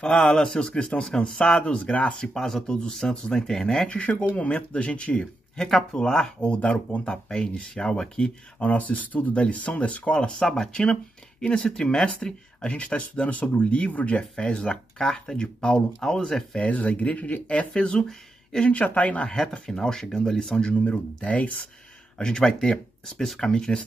Fala, seus cristãos cansados, graça e paz a todos os santos da internet. Chegou o momento da gente recapitular ou dar o pontapé inicial aqui ao nosso estudo da lição da escola sabatina. E nesse trimestre a gente está estudando sobre o livro de Efésios, a carta de Paulo aos Efésios, a igreja de Éfeso. E a gente já está aí na reta final, chegando à lição de número 10. A gente vai ter, especificamente nesse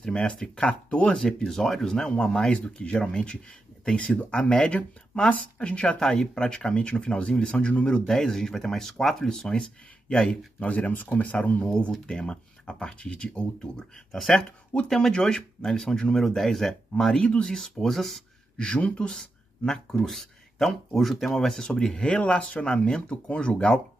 trimestre, 14 episódios, né? Um a mais do que geralmente tem sido a média, mas a gente já está aí praticamente no finalzinho, lição de número 10, a gente vai ter mais quatro lições, e aí nós iremos começar um novo tema a partir de outubro, tá certo? O tema de hoje, na lição de número 10, é maridos e esposas juntos na cruz. Então, hoje o tema vai ser sobre relacionamento conjugal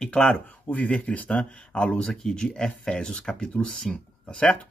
e, claro, o viver cristã à luz aqui de Efésios capítulo 5, tá certo?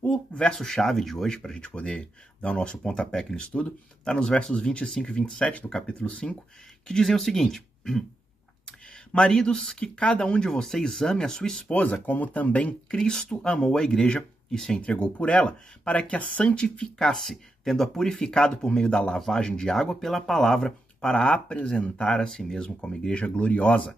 O verso-chave de hoje, para a gente poder dar o nosso pontapé aqui no estudo, está nos versos 25 e 27 do capítulo 5, que dizem o seguinte: Maridos, que cada um de vocês ame a sua esposa, como também Cristo amou a igreja e se entregou por ela, para que a santificasse, tendo-a purificado por meio da lavagem de água pela palavra, para apresentar a si mesmo como igreja gloriosa,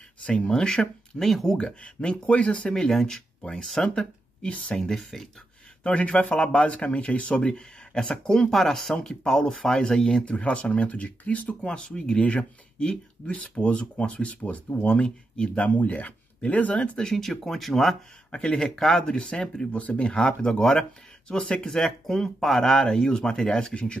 sem mancha, nem ruga, nem coisa semelhante, porém santa e sem defeito. Então a gente vai falar basicamente aí sobre essa comparação que Paulo faz aí entre o relacionamento de Cristo com a sua igreja e do esposo com a sua esposa, do homem e da mulher. Beleza? Antes da gente continuar, aquele recado de sempre, ser bem rápido agora. Se você quiser comparar aí os materiais que a gente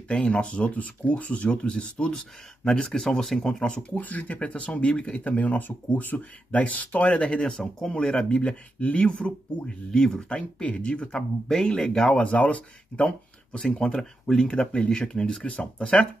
tem, nossos outros cursos e outros estudos, na descrição você encontra o nosso curso de interpretação bíblica e também o nosso curso da história da redenção, como ler a Bíblia livro por livro. Tá imperdível, tá bem legal as aulas. Então, você encontra o link da playlist aqui na descrição, tá certo?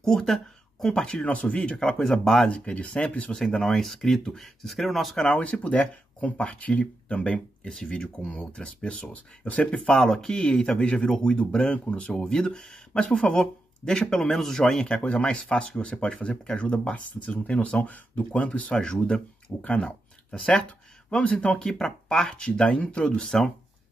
Curta, compartilhe nosso vídeo, aquela coisa básica de sempre. Se você ainda não é inscrito, se inscreva no nosso canal e, se puder, compartilhe também esse vídeo com outras pessoas. Eu sempre falo aqui, e talvez já virou ruído branco no seu ouvido, mas por favor, deixa pelo menos o joinha, que é a coisa mais fácil que você pode fazer, porque ajuda bastante. Vocês não têm noção do quanto isso ajuda o canal, tá certo? Vamos então aqui para a parte da introdução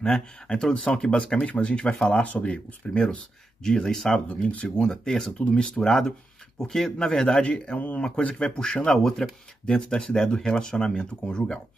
né? A introdução aqui basicamente, mas a gente vai falar sobre os primeiros dias aí, sábado, domingo, segunda, terça, tudo misturado, porque na verdade é uma coisa que vai puxando a outra dentro dessa ideia do relacionamento conjugal.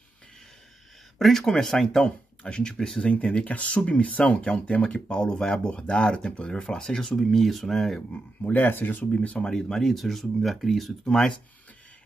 Para a gente começar então, a gente precisa entender que a submissão, que é um tema que Paulo vai abordar o tempo todo, ele vai falar, seja submisso, né? Mulher, seja submisso ao marido, marido, seja submisso a Cristo e tudo mais.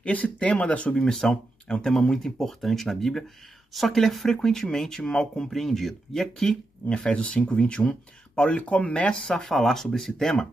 Esse tema da submissão é um tema muito importante na Bíblia, só que ele é frequentemente mal compreendido. E aqui, em Efésios 5, 21, Paulo ele começa a falar sobre esse tema,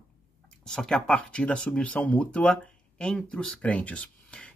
só que a partir da submissão mútua entre os crentes.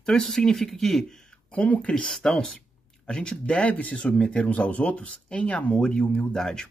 Então isso significa que, como cristãos, a gente deve se submeter uns aos outros em amor e humildade.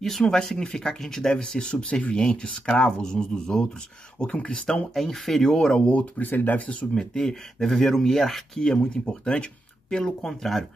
Isso não vai significar que a gente deve ser subserviente, escravos uns dos outros, ou que um cristão é inferior ao outro, por isso ele deve se submeter, deve haver uma hierarquia muito importante. Pelo contrário,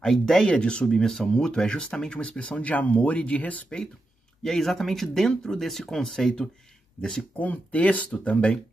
a ideia de submissão mútua é justamente uma expressão de amor e de respeito. E é exatamente dentro desse conceito, desse contexto também,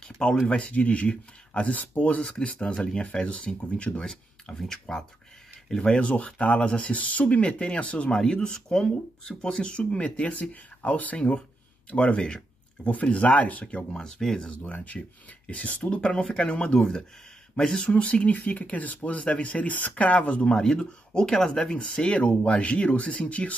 que Paulo vai se dirigir às esposas cristãs ali em Efésios 5, 22 a 24. Ele vai exortá-las a se submeterem a seus maridos como se fossem submeter-se ao Senhor. Agora veja, eu vou frisar isso aqui algumas vezes durante esse estudo para não ficar nenhuma dúvida. Mas isso não significa que as esposas devem ser escravas do marido ou que elas devem ser ou agir ou se sentir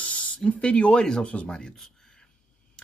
inferiores aos seus maridos.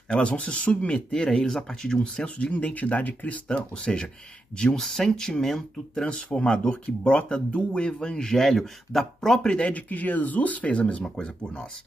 Elas vão se submeter a eles a partir de um senso de identidade cristã, ou seja, de um sentimento transformador que brota do evangelho, da própria ideia de que Jesus fez a mesma coisa por nós.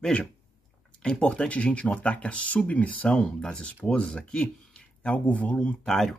Veja, é importante a gente notar que a submissão das esposas aqui é algo voluntário.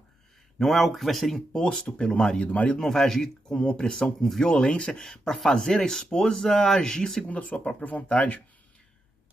Não é algo que vai ser imposto pelo marido. O marido não vai agir com opressão, com violência, para fazer a esposa agir segundo a sua própria vontade.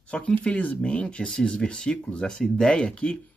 Só que, infelizmente, esses versículos, essa ideia aqui,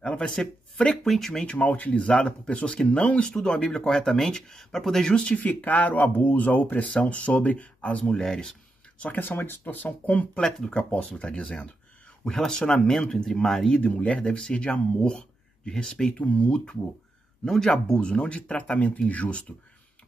ela vai ser frequentemente mal utilizada por pessoas que não estudam a Bíblia corretamente para poder justificar o abuso, a opressão sobre as mulheres. Só que essa é uma distorção completa do que o apóstolo está dizendo. O relacionamento entre marido e mulher deve ser de amor, de respeito mútuo, não de abuso, não de tratamento injusto.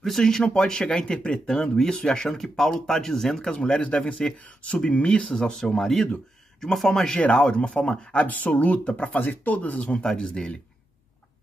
Por isso a gente não pode chegar interpretando isso e achando que Paulo está dizendo que as mulheres devem ser submissas ao seu marido de uma forma geral, de uma forma absoluta, para fazer todas as vontades dele.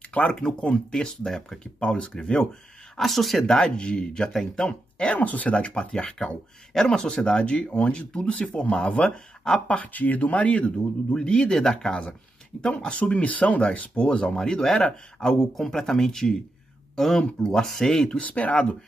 Claro que no contexto da época que Paulo escreveu, a sociedade de, de, até então era uma sociedade patriarcal. Era uma sociedade onde tudo se formava a partir do marido, do, do líder da casa. Então, a submissão da esposa ao marido era algo completamente amplo, aceito, esperado.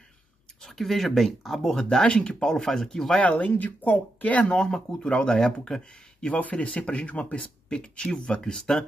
Só que veja bem, a abordagem que Paulo faz aqui vai além de qualquer norma cultural da época e vai oferecer para a gente uma perspectiva cristã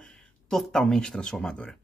totalmente transformadora.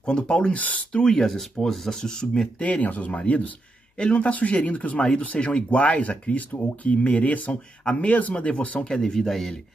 Quando Paulo instrui as esposas a se submeterem aos seus maridos, ele não está sugerindo que os maridos sejam iguais a Cristo ou que mereçam a mesma devoção que é devida a ele.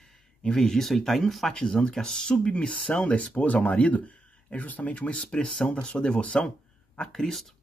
Em vez disso, ele está enfatizando que a submissão da esposa ao marido é justamente uma expressão da sua devoção a Cristo.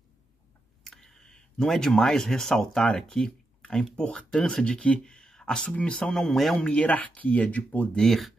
Não é demais ressaltar aqui a importância de que a submissão não é uma hierarquia de poder.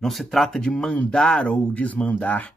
Não se trata de mandar ou desmandar.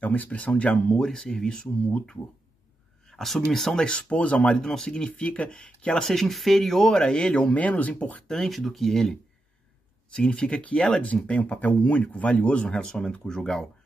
É uma expressão de amor e serviço mútuo. A submissão da esposa ao marido não significa que ela seja inferior a ele ou menos importante do que ele. Significa que ela desempenha um papel único, valioso no relacionamento conjugal.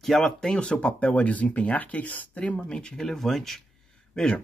Que ela tem o seu papel a desempenhar que é extremamente relevante. Veja,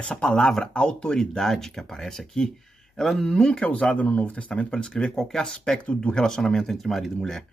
essa palavra autoridade que aparece aqui, ela nunca é usada no Novo Testamento para descrever qualquer aspecto do relacionamento entre marido e mulher.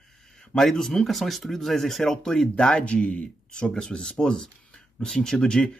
Maridos nunca são instruídos a exercer autoridade sobre as suas esposas, no sentido de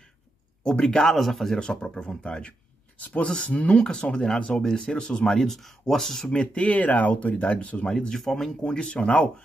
obrigá-las a fazer a sua própria vontade. Esposas nunca são ordenadas a obedecer aos seus maridos ou a se submeter à autoridade dos seus maridos de forma incondicional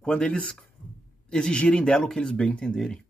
quando eles exigirem dela o que eles bem entenderem.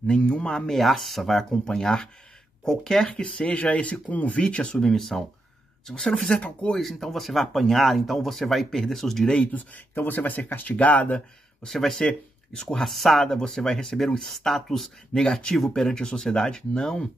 Nenhuma ameaça vai acompanhar qualquer que seja esse convite à submissão. Se você não fizer tal coisa, então você vai apanhar, então você vai perder seus direitos, então você vai ser castigada, você vai ser escorraçada, você vai receber um status negativo perante a sociedade. Não.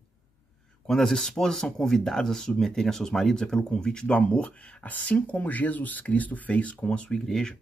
Quando as esposas são convidadas a se submeterem a seus maridos, é pelo convite do amor, assim como Jesus Cristo fez com a sua igreja.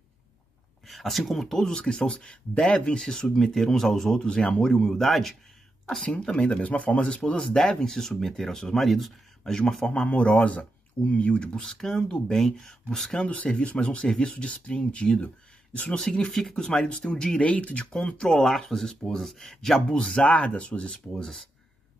Assim como todos os cristãos devem se submeter uns aos outros em amor e humildade, assim também, da mesma forma, as esposas devem se submeter aos seus maridos, mas de uma forma amorosa, humilde, buscando o bem, buscando o serviço, mas um serviço despreendido. Isso não significa que os maridos têm o direito de controlar suas esposas, de abusar das suas esposas.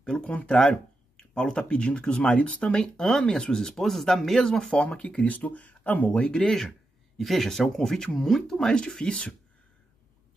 Pelo contrário, Paulo está pedindo que os maridos também amem as suas esposas da mesma forma que Cristo amou a igreja. E veja, esse é um convite muito mais difícil.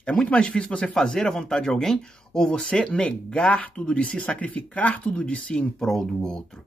É muito mais difícil você fazer a vontade de alguém ou você negar tudo de si, sacrificar tudo de si em prol do outro.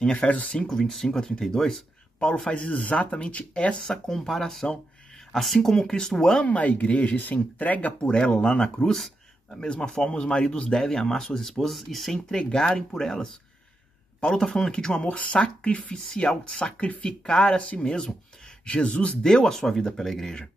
Em Efésios 5, 25 a 32, Paulo faz exatamente essa comparação. Assim como Cristo ama a igreja e se entrega por ela lá na cruz, da mesma forma os maridos devem amar suas esposas e se entregarem por elas. Paulo está falando aqui de um amor sacrificial, sacrificar a si mesmo. Jesus deu a sua vida pela igreja.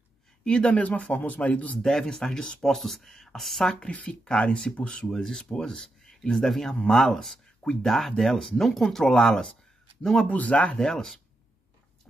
E da mesma forma, os maridos devem estar dispostos a sacrificarem-se por suas esposas. Eles devem amá-las, cuidar delas, não controlá-las, não abusar delas.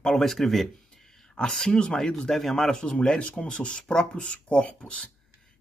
Paulo vai escrever: Assim os maridos devem amar as suas mulheres como seus próprios corpos.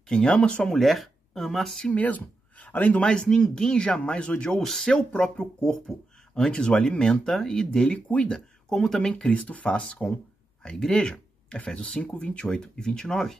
Quem ama sua mulher, ama a si mesmo. Além do mais, ninguém jamais odiou o seu próprio corpo, antes o alimenta e dele cuida, como também Cristo faz com a igreja. Efésios 5, 28 e 29.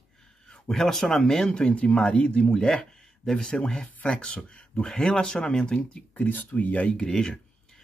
O relacionamento entre marido e mulher deve ser um reflexo do relacionamento entre Cristo e a igreja.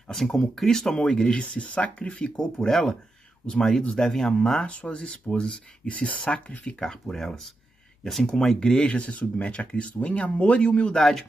Assim como Cristo amou a igreja e se sacrificou por ela, os maridos devem amar suas esposas e se sacrificar por elas. E assim como a igreja se submete a Cristo em amor e humildade,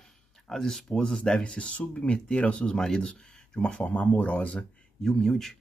as esposas devem se submeter aos seus maridos de uma forma amorosa e humilde.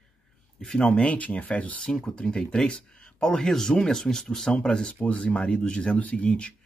E finalmente, em Efésios 5:33, Paulo resume a sua instrução para as esposas e maridos dizendo o seguinte: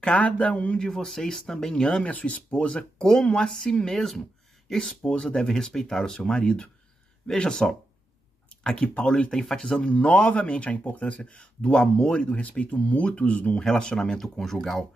Cada um de vocês também ame a sua esposa como a si mesmo, e a esposa deve respeitar o seu marido. Veja só, aqui Paulo está enfatizando novamente a importância do amor e do respeito mútuos num relacionamento conjugal.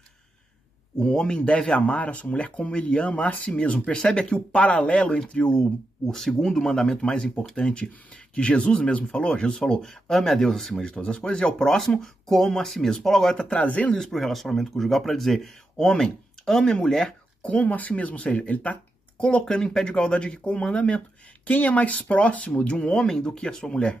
O homem deve amar a sua mulher como ele ama a si mesmo. Percebe aqui o paralelo entre o, o segundo mandamento mais importante que Jesus mesmo falou? Jesus falou: ame a Deus acima de todas as coisas e ao próximo como a si mesmo. Paulo agora está trazendo isso para o relacionamento conjugal para dizer: homem, ame a mulher como a si mesmo. Ou seja, ele está colocando em pé de igualdade aqui com o mandamento. Quem é mais próximo de um homem do que a sua mulher?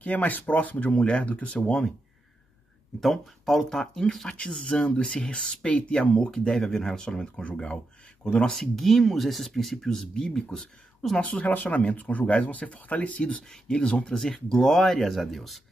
Quem é mais próximo de uma mulher do que o seu homem? Então, Paulo está enfatizando esse respeito e amor que deve haver no relacionamento conjugal. Quando nós seguimos esses princípios bíblicos, os nossos relacionamentos conjugais vão ser fortalecidos e eles vão trazer glórias a Deus.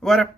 Agora,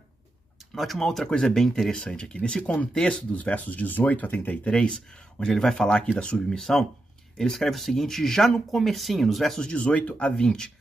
note uma outra coisa bem interessante aqui. Nesse contexto dos versos 18 a 33, onde ele vai falar aqui da submissão, ele escreve o seguinte já no comecinho, nos versos 18 a 20.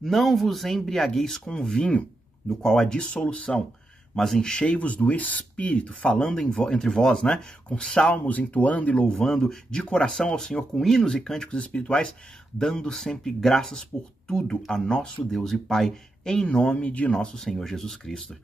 Não vos embriagueis com vinho, no qual há dissolução, mas enchei-vos do Espírito, falando entre vós, né? Com salmos, entoando e louvando de coração ao Senhor com hinos e cânticos espirituais, dando sempre graças por tudo a nosso Deus e Pai, em nome de nosso Senhor Jesus Cristo.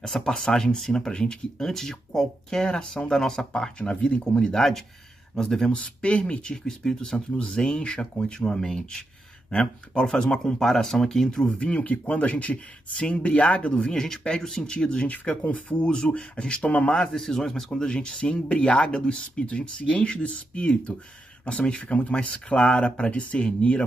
Essa passagem ensina pra gente que antes de qualquer ação da nossa parte na vida em comunidade, nós devemos permitir que o Espírito Santo nos encha continuamente né? Paulo faz uma comparação aqui entre o vinho, que quando a gente se embriaga do vinho, a gente perde os sentidos, a gente fica confuso, a gente toma más decisões, mas quando a gente se embriaga do Espírito, a gente se enche do Espírito, nossa mente fica muito mais clara para discernir a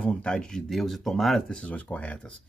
vontade de Deus e tomar as decisões corretas.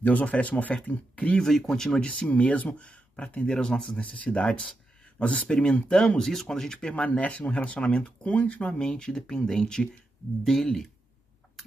Deus oferece uma oferta incrível e contínua de si mesmo para atender às nossas necessidades. Nós experimentamos isso quando a gente permanece num relacionamento continuamente dependente dele.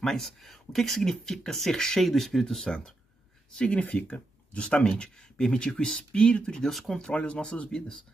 Mas o que, que significa ser cheio do Espírito Santo? Significa, justamente, permitir que o Espírito de Deus controle as nossas vidas.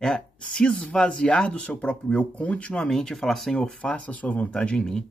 É se esvaziar do seu próprio eu continuamente e falar: Senhor, faça a sua vontade em mim.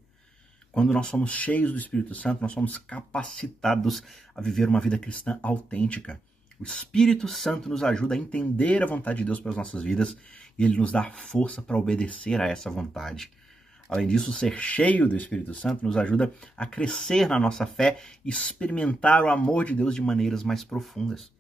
Quando nós somos cheios do Espírito Santo, nós somos capacitados a viver uma vida cristã autêntica. O Espírito Santo nos ajuda a entender a vontade de Deus para as nossas vidas e ele nos dá força para obedecer a essa vontade. Além disso, ser cheio do Espírito Santo nos ajuda a crescer na nossa fé e experimentar o amor de Deus de maneiras mais profundas.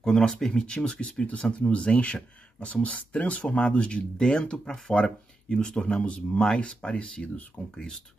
Quando nós permitimos que o Espírito Santo nos encha, nós somos transformados de dentro para fora e nos tornamos mais parecidos com Cristo.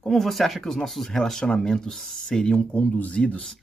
Como você acha que os nossos relacionamentos seriam conduzidos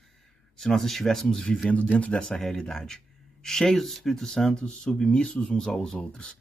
se nós estivéssemos vivendo dentro dessa realidade? Cheios do Espírito Santo, submissos uns aos outros.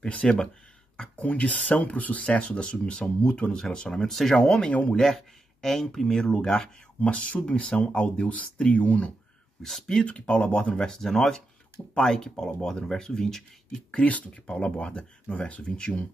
Perceba, a condição para o sucesso da submissão mútua nos relacionamentos, seja homem ou mulher, é, em primeiro lugar, uma submissão ao Deus triuno. O Espírito, que Paulo aborda no verso 19, o Pai, que Paulo aborda no verso 20, e Cristo, que Paulo aborda no verso 21.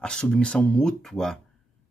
A submissão mútua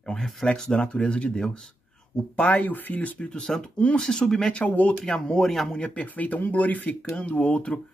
é um reflexo da natureza de Deus. O Pai, o Filho e o Espírito Santo, um se submete ao outro em amor, em harmonia perfeita, um glorificando o outro.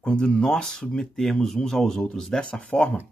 Quando nós submetermos uns aos outros dessa forma,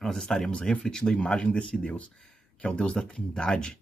nós estaremos refletindo a imagem desse Deus, que é o Deus da Trindade.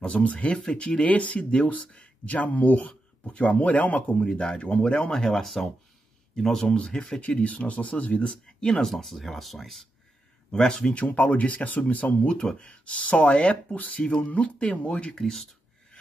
Nós vamos refletir esse Deus de amor, porque o amor é uma comunidade, o amor é uma relação. E nós vamos refletir isso nas nossas vidas e nas nossas relações. No verso 21, Paulo diz que a submissão mútua só é possível no temor de Cristo.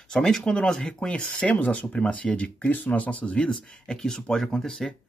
Somente quando nós reconhecemos a supremacia de Cristo nas nossas vidas é que isso pode acontecer.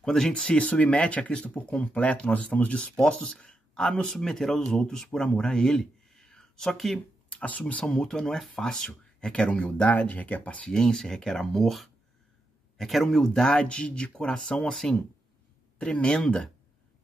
Quando a gente se submete a Cristo por completo, nós estamos dispostos a nos submeter aos outros por amor a Ele. Só que a submissão mútua não é fácil. Requer humildade, requer paciência, requer amor, requer humildade de coração assim tremenda.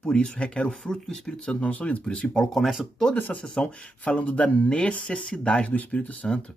Por isso requer o fruto do Espírito Santo nas nossas vidas. Por isso que Paulo começa toda essa sessão falando da necessidade do Espírito Santo.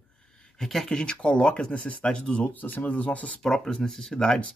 Requer que a gente coloque as necessidades dos outros acima das nossas próprias necessidades.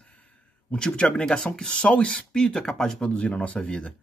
Um tipo de abnegação que só o Espírito é capaz de produzir na nossa vida.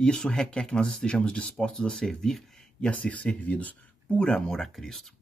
E isso requer que nós estejamos dispostos a servir e a ser servidos por amor a Cristo.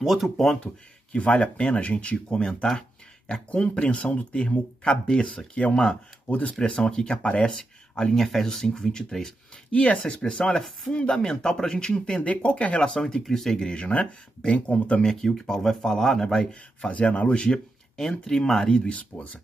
Um outro ponto que vale a pena a gente comentar é a compreensão do termo cabeça, que é uma outra expressão aqui que aparece ali em Efésios 5, 23. E essa expressão é fundamental para a gente entender qual é a relação entre Cristo e a igreja, né? Bem como também aqui o que Paulo vai falar, né? vai fazer analogia entre marido e esposa.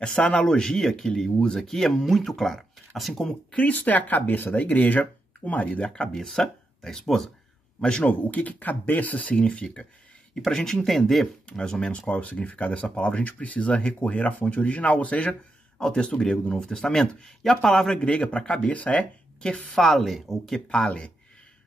Essa analogia que ele usa aqui é muito clara. Assim como Cristo é a cabeça da igreja, o marido é a cabeça da esposa. Mas, de novo, o que, que cabeça significa? E para a gente entender mais ou menos qual é o significado dessa palavra, a gente precisa recorrer à fonte original, ou seja, ao texto grego do Novo Testamento. E a palavra grega para cabeça é kefale, ou kepale.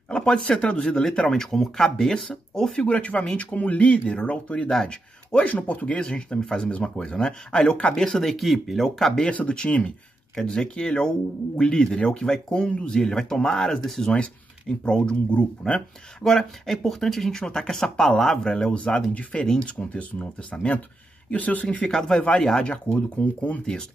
Ela pode ser traduzida literalmente como cabeça ou figurativamente como líder ou autoridade. Hoje no português a gente também faz a mesma coisa, né? Ah, ele é o cabeça da equipe, ele é o cabeça do time. Quer dizer que ele é o líder, ele é o que vai conduzir, ele vai tomar as decisões em prol de um grupo, né? Agora, é importante a gente notar que essa palavra é usada em diferentes contextos no Novo Testamento e o seu significado vai variar de acordo com o contexto.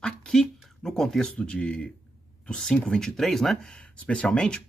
Aqui, no contexto de do 5:23, né, especialmente,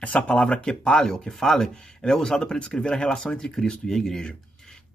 essa palavra kepale ou kefale, ela é usada para descrever a relação entre Cristo e a igreja.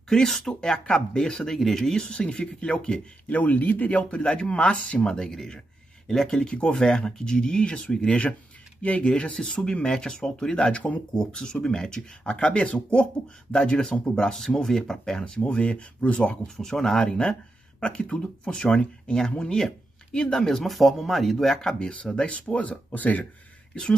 Cristo é a cabeça da igreja. E isso significa que ele é o quê? Ele é o líder e a autoridade máxima da igreja. Ele é aquele que governa, que dirige a sua igreja e a igreja se submete à sua autoridade, como o corpo se submete à cabeça. O corpo dá a direção para o braço se mover, para a perna se mover, para os órgãos funcionarem, né? Para que tudo funcione em harmonia. E da mesma forma, o marido é a cabeça da esposa. Ou seja, isso não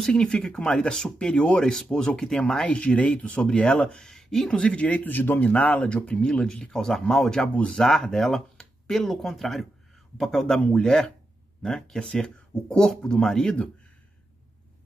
significa que o marido é superior à esposa ou que tenha mais direitos sobre ela, e inclusive direitos de dominá-la, de oprimi-la, de lhe causar mal, de abusar dela. Pelo contrário, o papel da mulher, né, que é ser o corpo do marido,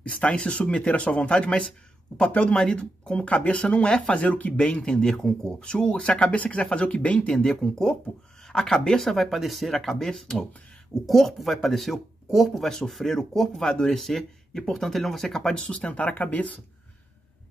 está em se submeter à sua vontade, mas o papel do marido como cabeça não é fazer o que bem entender com o corpo. Se, o, se a cabeça quiser fazer o que bem entender com o corpo, a cabeça vai padecer, a cabeça, oh, o corpo vai padecer, o corpo vai sofrer, o corpo vai adoecer e, portanto, ele não vai ser capaz de sustentar a cabeça.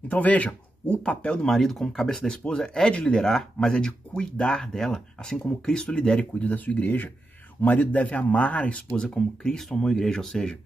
Então veja, o papel do marido como cabeça da esposa é de liderar, mas é de cuidar dela, assim como Cristo lidera e cuida da sua igreja. O marido deve amar a esposa como Cristo amou a igreja, ou seja,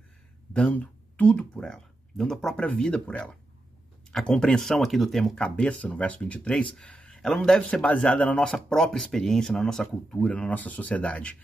dando tudo por ela, dando a própria vida por ela. A compreensão aqui do termo cabeça, no verso 23, ela não deve ser baseada na nossa própria experiência, na nossa cultura, na nossa sociedade.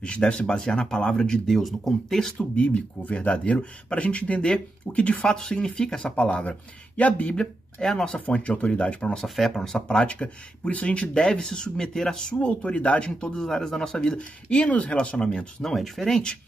A gente deve se basear na palavra de Deus, no contexto bíblico verdadeiro, para a gente entender o que de fato significa essa palavra. E a Bíblia é a nossa fonte de autoridade para a nossa fé, para a nossa prática, por isso a gente deve se submeter à sua autoridade em todas as áreas da nossa vida. E nos relacionamentos não é diferente.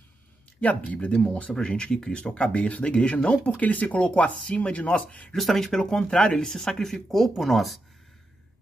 E a Bíblia demonstra pra gente que Cristo é o cabeça da igreja, não porque ele se colocou acima de nós, justamente pelo contrário, ele se sacrificou por nós.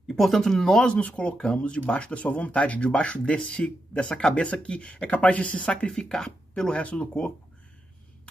E, portanto, nós nos colocamos debaixo da sua vontade, debaixo desse, dessa cabeça que é capaz de se sacrificar pelo resto do corpo.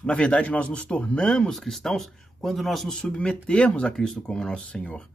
Na verdade, nós nos tornamos cristãos quando nós nos submetemos a Cristo como nosso Senhor.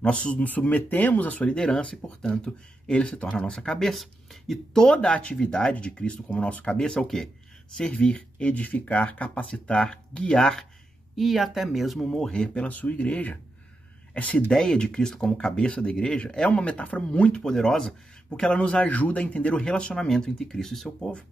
Nós nos submetemos à sua liderança e, portanto, ele se torna a nossa cabeça. E toda a atividade de Cristo como nosso cabeça é o quê? Servir, edificar, capacitar, guiar e até mesmo morrer pela sua igreja. Essa ideia de Cristo como cabeça da igreja é uma metáfora muito poderosa, porque ela nos ajuda a entender o relacionamento entre Cristo e seu povo.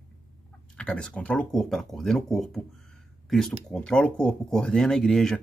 A cabeça controla o corpo, ela coordena o corpo. Cristo controla o corpo, coordena a igreja.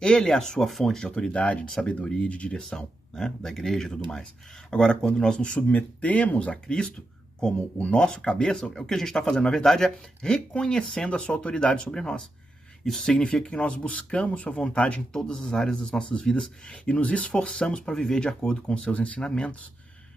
Ele é a sua fonte de autoridade, de sabedoria e de direção né, da igreja e tudo mais. Agora, quando nós nos submetemos a Cristo como o nosso cabeça, o que a gente está fazendo, na verdade, é reconhecendo a sua autoridade sobre nós. Isso significa que nós buscamos Sua vontade em todas as áreas das nossas vidas e nos esforçamos para viver de acordo com seus ensinamentos.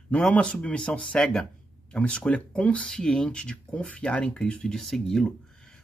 Não é uma submissão cega, é uma escolha consciente de confiar em Cristo e de segui-lo.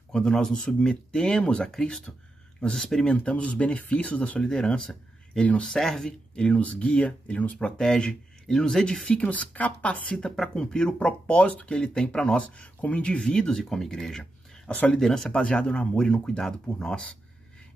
Quando nós nos submetemos a Cristo, nós experimentamos os benefícios da sua liderança. Ele nos serve, ele nos guia, ele nos protege, ele nos edifica e nos capacita para cumprir o propósito que ele tem para nós como indivíduos e como igreja. A sua liderança é baseada no amor e no cuidado por nós.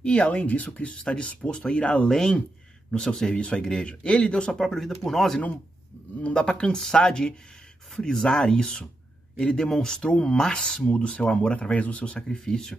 E além disso, Cristo está disposto a ir além no seu serviço à igreja. Ele deu sua própria vida por nós e não, não dá para cansar de frisar isso. Ele demonstrou o máximo do seu amor através do seu sacrifício.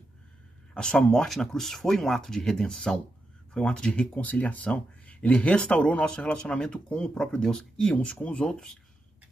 A sua morte na cruz foi um ato de redenção, foi um ato de reconciliação. Ele restaurou nosso relacionamento com o próprio Deus e uns com os outros.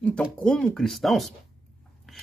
Então, como cristãos,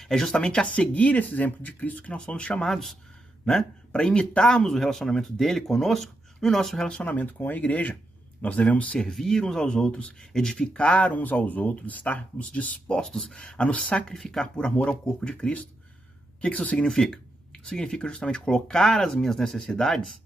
é justamente a seguir esse exemplo de Cristo que nós somos chamados, né? Para imitarmos o relacionamento dele conosco no nosso relacionamento com a igreja. Nós devemos servir uns aos outros, edificar uns aos outros, estarmos dispostos a nos sacrificar por amor ao corpo de Cristo. O que isso significa? Significa justamente colocar as minhas necessidades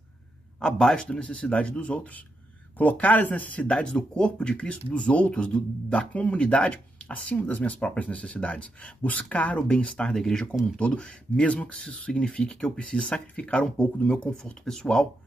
abaixo da necessidade dos outros. Colocar as necessidades do corpo de Cristo, dos outros, do, da comunidade, acima das minhas próprias necessidades. Buscar o bem-estar da igreja como um todo, mesmo que isso signifique que eu precise sacrificar um pouco do meu conforto pessoal.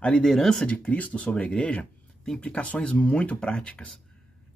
A liderança de Cristo sobre a igreja tem implicações muito práticas.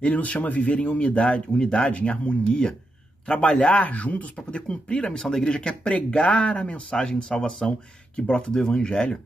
Ele nos chama a viver em unidade, unidade em harmonia, trabalhar juntos para poder cumprir a missão da igreja, que é pregar a mensagem de salvação que brota do evangelho.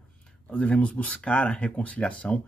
Nós devemos buscar a reconciliação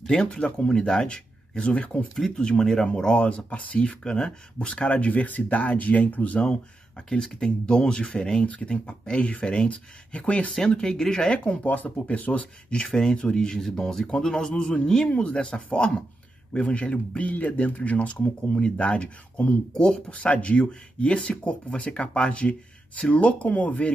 dentro da comunidade resolver conflitos de maneira amorosa, pacífica, né? buscar a diversidade e a inclusão, aqueles que têm dons diferentes, que têm papéis diferentes, reconhecendo que a igreja é composta por pessoas de diferentes origens e dons. E quando nós nos unimos dessa forma, o evangelho brilha dentro de nós como comunidade, como um corpo sadio, e esse corpo vai ser capaz de se locomover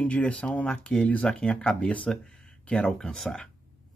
em direção naqueles a quem a cabeça quer alcançar,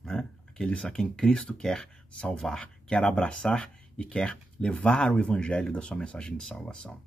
né? aqueles a quem Cristo quer salvar, quer abraçar e quer levar o evangelho da sua mensagem de salvação.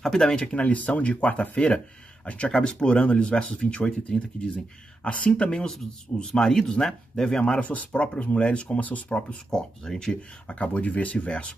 Rapidamente, aqui na lição de quarta-feira, a gente acaba explorando ali os versos 28 e 30 que dizem: Assim também os, os maridos né, devem amar as suas próprias mulheres como a seus próprios corpos. A gente acabou de ver esse verso.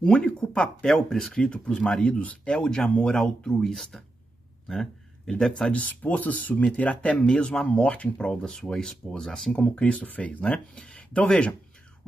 O único papel prescrito para os maridos é o de amor altruísta. Né? Ele deve estar disposto a se submeter até mesmo à morte em prol da sua esposa, assim como Cristo fez. Né? Então veja,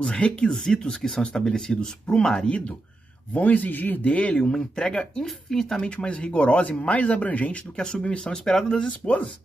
os requisitos que são estabelecidos para o marido vão exigir dele uma entrega infinitamente mais rigorosa e mais abrangente do que a submissão esperada das esposas.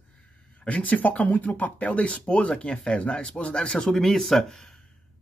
A gente se foca muito no papel da esposa aqui em Efésios, né? A esposa deve ser submissa.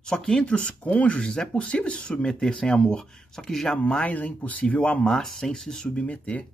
Só que entre os cônjuges é possível se submeter sem amor, só que jamais é impossível amar sem se submeter.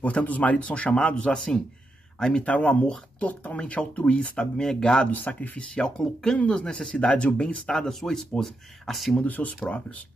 Portanto, os maridos são chamados assim a imitar um amor totalmente altruísta, abnegado, sacrificial, colocando as necessidades e o bem-estar da sua esposa acima dos seus próprios.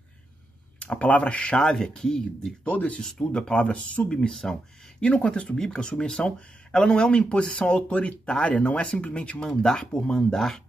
A palavra-chave aqui de todo esse estudo é a palavra submissão. E no contexto bíblico, a submissão ela não é uma imposição autoritária, não é simplesmente mandar por mandar.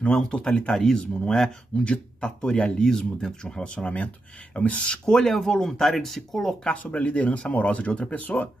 Não é um totalitarismo, não é um ditatorialismo dentro de um relacionamento. É uma escolha voluntária de se colocar sobre a liderança amorosa de outra pessoa.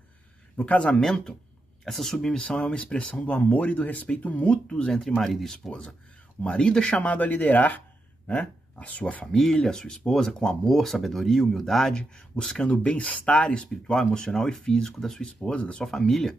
No casamento, essa submissão é uma expressão do amor e do respeito mútuos entre marido e esposa. O marido é chamado a liderar, né? a sua família, a sua esposa, com amor, sabedoria, humildade, buscando o bem-estar espiritual, emocional e físico da sua esposa, da sua família.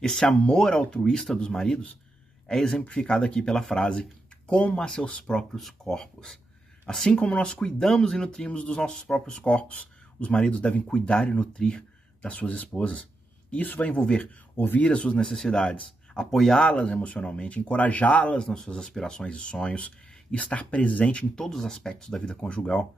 Esse amor altruísta dos maridos é exemplificado aqui pela frase como a seus próprios corpos. Assim como nós cuidamos e nutrimos dos nossos próprios corpos, os maridos devem cuidar e nutrir das suas esposas. Isso vai envolver ouvir as suas necessidades, apoiá-las emocionalmente, encorajá-las nas suas aspirações e sonhos e estar presente em todos os aspectos da vida conjugal.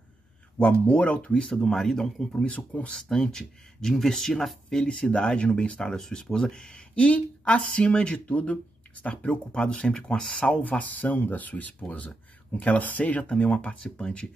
O amor altruísta do marido é um compromisso constante de investir na felicidade e no bem-estar da sua esposa e, acima de tudo, estar preocupado sempre com a salvação da sua esposa, com que ela seja também uma participante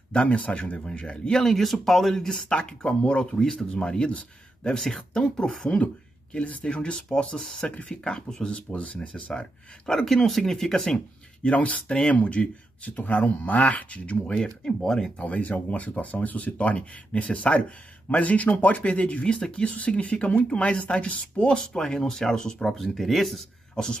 da mensagem do evangelho. E além disso, Paulo ele destaca que o amor altruísta dos maridos deve ser tão profundo que eles estejam dispostos a se sacrificar por suas esposas se necessário. Claro que não significa assim ir ao extremo de se tornar um mártir, de morrer, embora talvez em alguma situação isso se torne necessário, mas a gente não pode perder de vista que isso significa muito mais estar disposto a renunciar aos seus próprios interesses, aos seus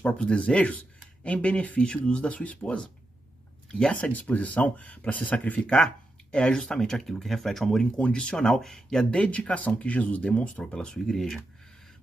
próprios desejos, em benefício do uso da sua esposa. E essa disposição para se sacrificar é justamente aquilo que reflete o amor incondicional e a dedicação que Jesus demonstrou pela sua igreja.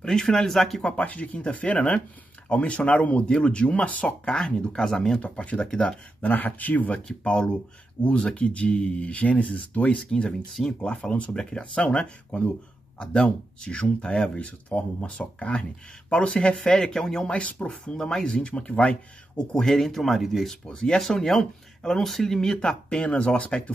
Para a gente finalizar aqui com a parte de quinta-feira, né? Ao mencionar o modelo de uma só carne do casamento, a partir daqui da, da narrativa que Paulo usa aqui de Gênesis 2, 15 a 25, lá falando sobre a criação, né? Quando Adão se junta a Eva e se formam uma só carne, Paulo se refere que é a união mais profunda, mais íntima que vai ocorrer entre o marido e a esposa. E essa união, ela não se limita apenas ao aspecto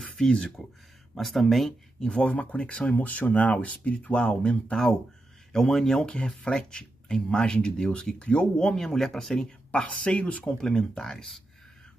físico, mas também envolve uma conexão emocional, espiritual, mental, é uma união que reflete a imagem de Deus, que criou o homem e a mulher para serem parceiros complementares.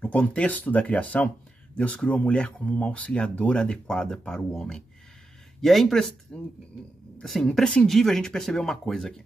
No contexto da criação, Deus criou a mulher como uma auxiliadora adequada para o homem. E é assim, imprescindível a gente perceber uma coisa aqui.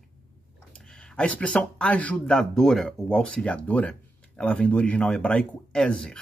A expressão ajudadora ou auxiliadora, ela vem do original hebraico Ezer.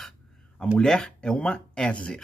A mulher é uma Ezer.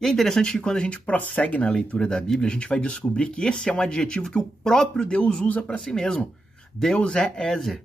E é interessante que quando a gente prossegue na leitura da Bíblia, a gente vai descobrir que esse é um adjetivo que o próprio Deus usa para si mesmo. Deus é Ezer.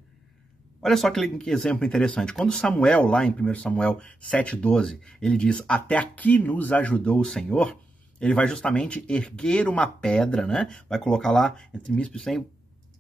Olha só que, que, exemplo interessante. Quando Samuel, lá em 1 Samuel 7,12, ele diz: Até aqui nos ajudou o Senhor, ele vai justamente erguer uma pedra, né? Vai colocar lá entre Mispe e Sem,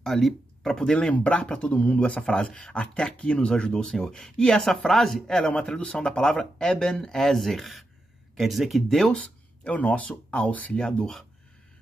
ali para poder lembrar para todo mundo essa frase. Até aqui nos ajudou o Senhor. E essa frase, ela é uma tradução da palavra Ebenezer Quer dizer que Deus é o nosso auxiliador.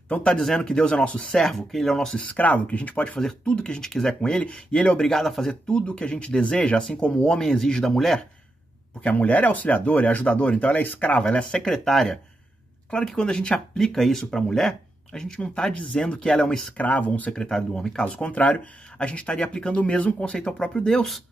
Então está dizendo que Deus é nosso servo, que ele é o nosso escravo, que a gente pode fazer tudo o que a gente quiser com ele e ele é obrigado a fazer tudo o que a gente deseja, assim como o homem exige da mulher. Porque a mulher é auxiliadora, é ajudadora, então ela é escrava, ela é secretária. Claro que quando a gente aplica isso para a mulher, a gente não está dizendo que ela é uma escrava ou um secretário do homem. Caso contrário, a gente estaria aplicando o mesmo conceito ao próprio Deus.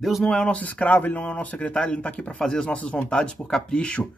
Deus não é o nosso escravo, ele não é o nosso secretário, ele não está aqui para fazer as nossas vontades por capricho.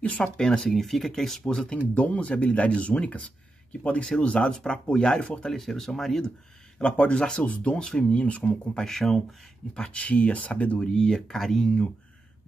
Isso apenas significa que a esposa tem dons e habilidades únicas que podem ser usados para apoiar e fortalecer o seu marido. Ela pode usar seus dons femininos como compaixão, empatia, sabedoria, carinho,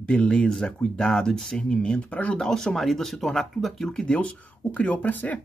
beleza, cuidado, discernimento para ajudar o seu marido a se tornar tudo aquilo que Deus o criou para ser.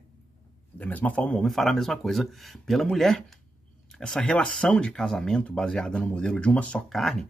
Da mesma forma, o homem fará a mesma coisa pela mulher. Essa relação de casamento baseada no modelo de uma só carne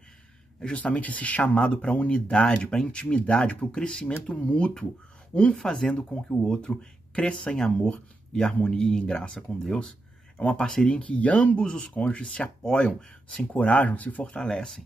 é justamente esse chamado para unidade, para intimidade, para o crescimento mútuo, um fazendo com que o outro cresça em amor e harmonia e em graça com Deus. É uma parceria em que ambos os cônjuges se apoiam, se encorajam, se fortalecem.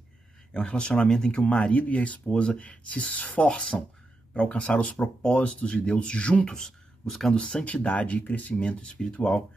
É um relacionamento em que o marido e a esposa se esforçam para alcançar os propósitos de Deus juntos, buscando santidade e crescimento espiritual.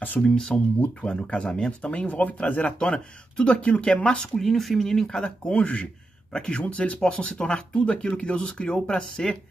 A submissão mútua no casamento também envolve trazer à tona tudo aquilo que é masculino e feminino em cada cônjuge, para que juntos eles possam se tornar tudo aquilo que Deus os criou para ser.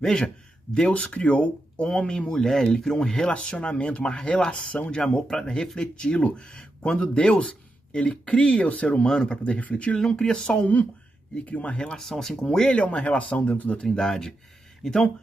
Veja, Deus criou homem e mulher, ele criou um relacionamento, uma relação de amor para refleti-lo. Quando Deus ele cria o ser humano para poder refletir, ele não cria só um, ele cria uma relação, assim como ele é uma relação dentro da Trindade. Então,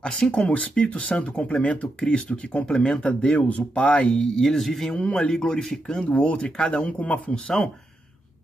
assim como o Espírito Santo complementa o Cristo, que complementa Deus, o Pai, e eles vivem um ali glorificando o outro, e cada um com uma função,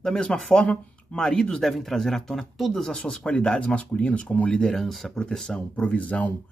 da mesma forma, maridos devem trazer à tona todas as suas qualidades masculinas, como liderança, proteção, provisão,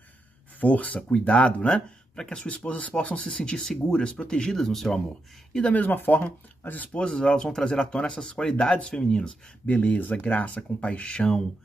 força, cuidado, né? Para que as suas esposas possam se sentir seguras, protegidas no seu amor. E da mesma forma, as esposas elas vão trazer à tona essas qualidades femininas: beleza, graça, compaixão,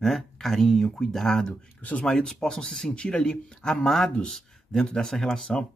né? carinho, cuidado, que os seus maridos possam se sentir ali amados dentro dessa relação.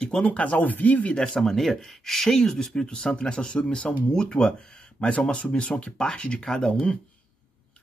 E quando um casal vive dessa maneira, cheios do Espírito Santo, nessa submissão mútua, mas é uma submissão que parte de cada um,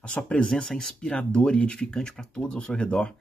a sua presença é inspiradora e edificante para todos ao seu redor.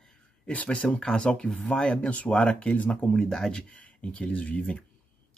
Esse vai ser um casal que vai abençoar aqueles na comunidade em que eles vivem.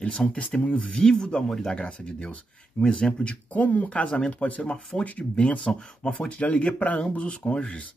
Eles são um testemunho vivo do amor e da graça de Deus. Um exemplo de como um casamento pode ser uma fonte de bênção, uma fonte de alegria para ambos os cônjuges.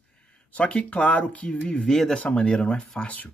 Só que, claro, que viver dessa maneira não é fácil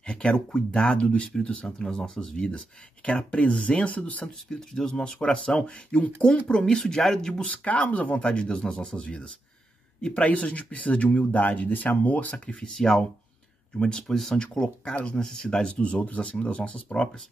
requer o cuidado do Espírito Santo nas nossas vidas, requer a presença do Santo Espírito de Deus no nosso coração e um compromisso diário de buscarmos a vontade de Deus nas nossas vidas. E para isso a gente precisa de humildade, desse amor sacrificial, de uma disposição de colocar as necessidades dos outros acima das nossas próprias.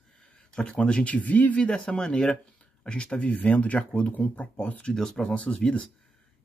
Só que quando a gente vive dessa maneira, a gente está vivendo de acordo com o propósito de Deus para as nossas vidas.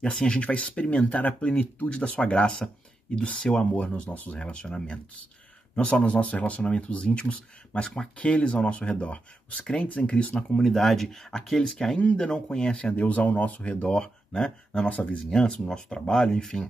E assim a gente vai experimentar a plenitude da sua graça e do seu amor nos nossos relacionamentos não só nos nossos relacionamentos íntimos, mas com aqueles ao nosso redor. Os crentes em Cristo na comunidade, aqueles que ainda não conhecem a Deus ao nosso redor, né? na nossa vizinhança, no nosso trabalho, enfim.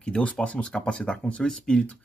Que Deus possa nos capacitar com o seu espírito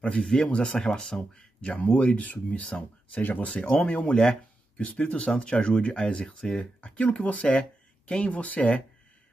para vivermos essa relação de amor e de submissão. Seja você homem ou mulher, que o Espírito Santo te ajude a exercer aquilo que você é, quem você é,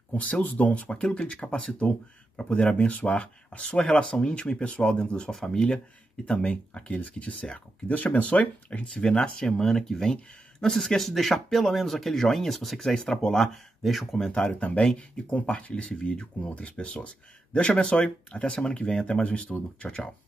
com seus dons, com aquilo que ele te capacitou para poder abençoar a sua relação íntima e pessoal dentro da sua família e também aqueles que te cercam. Que Deus te abençoe. A gente se vê na semana que vem. Não se esqueça de deixar pelo menos aquele joinha. Se você quiser extrapolar, deixa um comentário também e compartilhe esse vídeo com outras pessoas. Deus te abençoe. Até semana que vem. Até mais um estudo. Tchau, tchau.